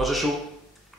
Towarzyszu,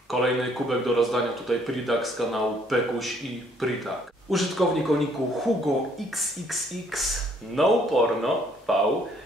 kolejny kubek do rozdania tutaj Pridak z kanału Pekuś i Pritak. Użytkownik o niku Hugo XXX No Porno V.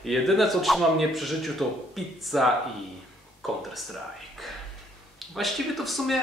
Jedyne co trzyma mnie przy życiu to pizza i Counter Strike. Właściwie to w sumie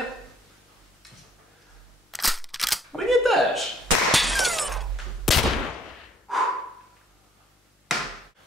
mnie też.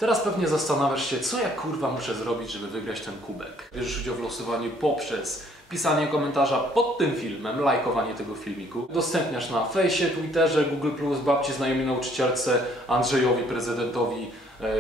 Teraz pewnie zastanawiasz się, co ja kurwa muszę zrobić, żeby wygrać ten kubek. Bierzesz udział w losowaniu poprzez pisanie komentarza pod tym filmem, lajkowanie tego filmiku. Udostępniasz na fejsie, Twitterze, Google+, babci, znajomi nauczycielce, Andrzejowi, prezydentowi, e,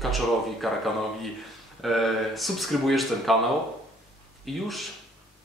Kaczorowi, Karakanowi. E, subskrybujesz ten kanał i już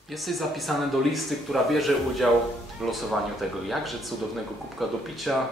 jesteś zapisany do listy, która bierze udział w losowaniu tego jakże cudownego kubka do picia,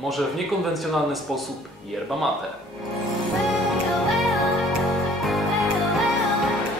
może w niekonwencjonalny sposób yerba mate.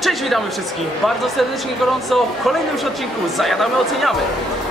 Cześć, witamy wszystkich bardzo serdecznie, gorąco w kolejnym już odcinku Zajadamy, Oceniamy.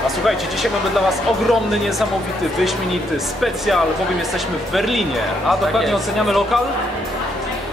A słuchajcie, dzisiaj mamy dla Was ogromny, niesamowity, wyśmienity specjal, bowiem jesteśmy w Berlinie, a dokładnie jest. oceniamy lokal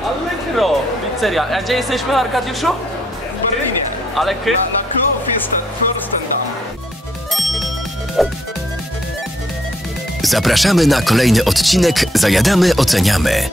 Allegro, pizzeria. A gdzie jesteśmy, Arkadiuszu? Berlinie. Ale ky... Na Fürstendamm. Zapraszamy na kolejny odcinek Zajadamy, oceniamy.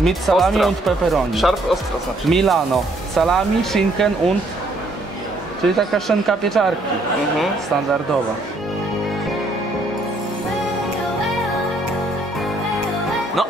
Mit Salami Ostra. und Pepperoni. Szarp ostro znaczy. Milano. Salami, Schinken und... Czyli taka szynka pieczarki. Mhm. Standardowa. No,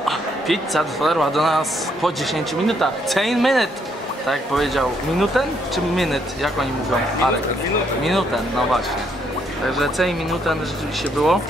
pizza dotarła do nas po 10 minutach. 10 minut! Tak jak powiedział. Minuten czy minut? Jak oni mówią? Arek. Minuten, no właśnie. Także 10 minuten rzeczywiście było.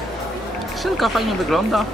Szynka fajnie wygląda.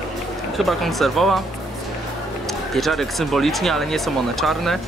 Chyba konserwowa. Pieczarek symbolicznie, ale nie są one czarne.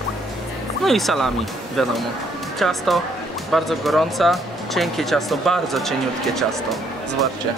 No i salami, wiadomo. Ciasto bardzo gorąca, cienkie ciasto, bardzo cieniutkie ciasto. Zobaczcie.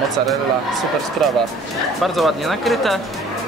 Mozzarella, super sprawa. Bardzo ładnie nakryte.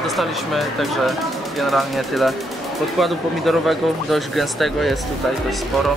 Dostaliśmy także generalnie tyle podkładu pomidorowego, dość gęstego jest tutaj dość sporo.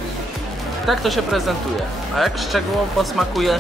Tak to się prezentuje. A jak szczegółowo posmakuje,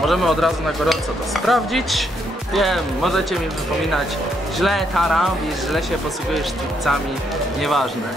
możemy od razu na gorąco to sprawdzić. Wiem, możecie mi wypominać, źle tara, robisz, źle się posługujesz pizzami, nieważne.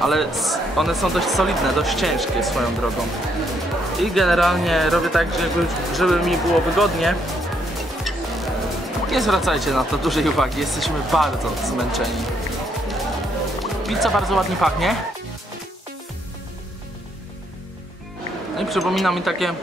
Ale one są dość solidne, dość ciężkie swoją drogą. I generalnie robię tak, żeby, żeby mi było wygodnie. Nie zwracajcie na to dużej uwagi, jesteśmy bardzo zmęczeni. Pizza bardzo ładnie pachnie. No i przypomina mi takie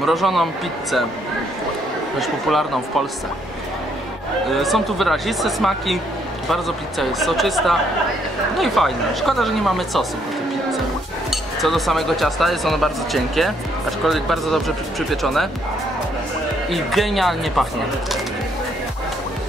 mrożoną pizzę, dość popularną w Polsce. Y, Są tu wyraziste smaki, bardzo pizza jest soczysta, no i fajne. Szkoda, że nie mamy sosu po tej pizzy. Co do samego ciasta, jest ono bardzo cienkie, aczkolwiek bardzo dobrze przy- przypieczone i genialnie pachnie.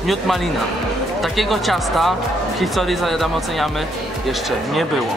Miód malina. Takiego ciasta w historii zajadamy, oceniamy jeszcze nie było.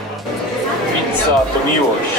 Pizza to miłość.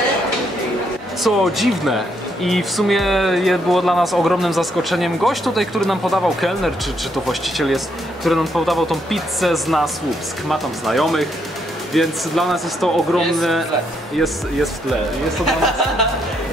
Co dziwne i w sumie je było dla nas ogromnym zaskoczeniem gość tutaj, który nam podawał kelner, czy, czy to właściciel jest, który nam podawał tą pizzę z nas Łupsk. Ma tam znajomych, więc dla nas jest to ogromne... Jest, jest w tle. Jest to dla nas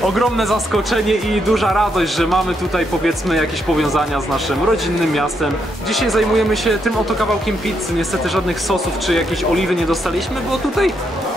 ogromne zaskoczenie i duża radość, że mamy tutaj powiedzmy jakieś powiązania z naszym rodzinnym miastem. Dzisiaj zajmujemy się tym oto kawałkiem pizzy. Niestety żadnych sosów czy jakiejś oliwy nie dostaliśmy, bo tutaj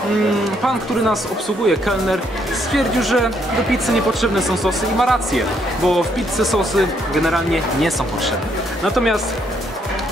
mm, pan, który nas obsługuje, kelner, stwierdził, że do pizzy niepotrzebne są sosy i ma rację, bo w pizzy sosy generalnie nie są potrzebne. Natomiast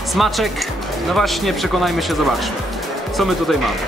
smaczek, no właśnie przekonajmy się, zobaczmy. Co my tutaj mamy?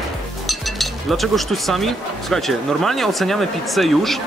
Dlaczego sztućcami? Słuchajcie, normalnie oceniamy pizzę już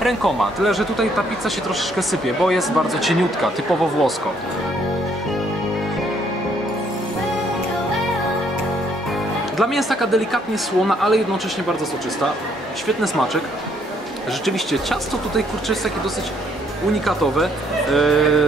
rękoma, tyle że tutaj ta pizza się troszeczkę sypie, bo jest bardzo cieniutka, typowo włosko. Dla mnie jest taka delikatnie słona, ale jednocześnie bardzo soczysta. Świetny smaczek. Rzeczywiście ciasto tutaj kurczę jest takie dosyć unikatowe,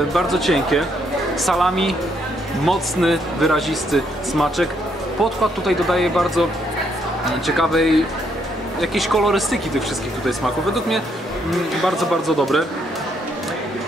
yy, bardzo cienkie. Salami, mocny, wyrazisty smaczek. Podkład tutaj dodaje bardzo mm, ciekawej jakiejś kolorystyki tych wszystkich tutaj smaków. Według mnie mm, bardzo, bardzo dobre.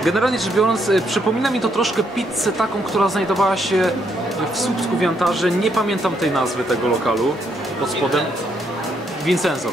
Generalnie rzecz biorąc, y, przypomina mi to troszkę pizzę taką, która znajdowała się w Słupsku w Jantarze. Nie pamiętam tej nazwy tego lokalu pod spodem. Vincenzo.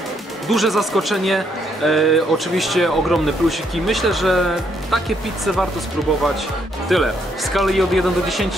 Duże zaskoczenie, E, oczywiście ogromne plusiki. Myślę, że takie pizze warto spróbować. Tyle. W skali od 1 do 10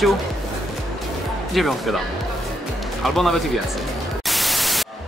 dziewiątkę dam. Albo nawet i więcej.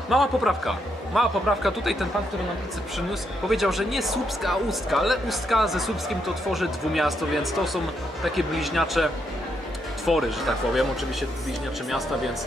Mała poprawka. Mała poprawka. Tutaj ten pan, który nam pizzę przyniósł, powiedział, że nie słupska, a ustka, ale ustka ze słupskim to tworzy dwumiasto, więc to są takie bliźniacze twory, że tak powiem. Oczywiście bliźniacze miasta, więc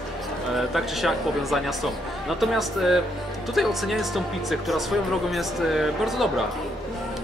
e, tak czy siak powiązania są. Natomiast e, tutaj oceniając tą pizzę, która swoją drogą jest e, bardzo dobra.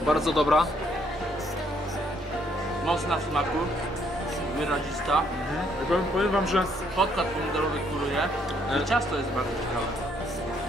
Bardzo dobra. Mocna w smaku, wyrazista. Powiem, powiem wam, że Podkład pomidorowy kuruje i ciasto jest bardzo ciekawe.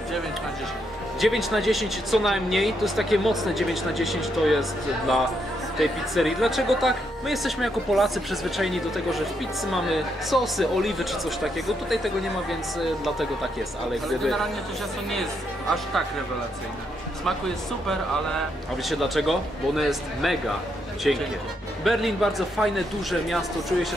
9 na 10. 9 na 10 co najmniej, to jest takie mocne 9 na 10 to jest dla tej pizzerii. Dlaczego tak? My jesteśmy jako Polacy przyzwyczajeni do tego, że w pizzy mamy sosy, oliwy czy coś takiego. Tutaj tego nie ma, więc y, dlatego tak jest, ale Ale gdyby... generalnie to ciasto nie jest aż tak rewelacyjne. W smaku jest super, ale A wiecie dlaczego? Bo ono jest mega cienkie. Berlin bardzo fajne, duże miasto, czuję się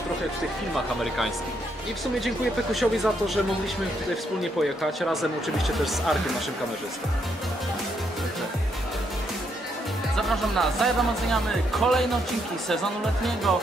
trochę jak w tych filmach amerykańskich. I w sumie dziękuję Pekusiowi za to, że mogliśmy tutaj wspólnie pojechać, razem oczywiście też z Arkiem, naszym kamerzystą. zapraszam na Zajadam Oceniamy kolejne odcinki sezonu letniego.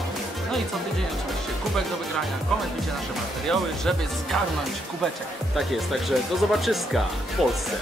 No i co tydzień oczywiście kubek do wygrania. Komentujcie nasze materiały, żeby zgarnąć kubeczek. Tak jest, także do zobaczyska w Polsce.